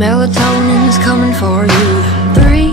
Melanie's coming for you. Three,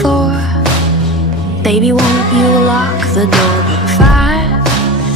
four. Baby, won't you lock the door? Five,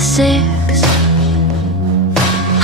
six.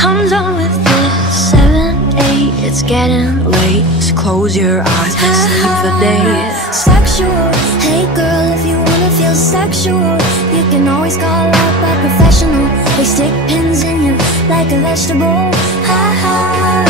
I'm done with this. Seven, eight. It's getting late. So close your eyes. Sleep for days. Sexual. Hey girl, if you wanna feel sexual You can always call up a professional. They stick pins in you Like a vegetable. Ha ha.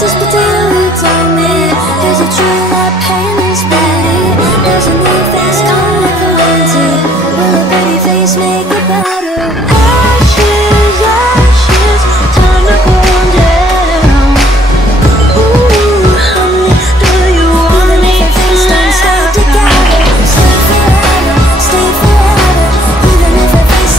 This is potato, you told me Here's a try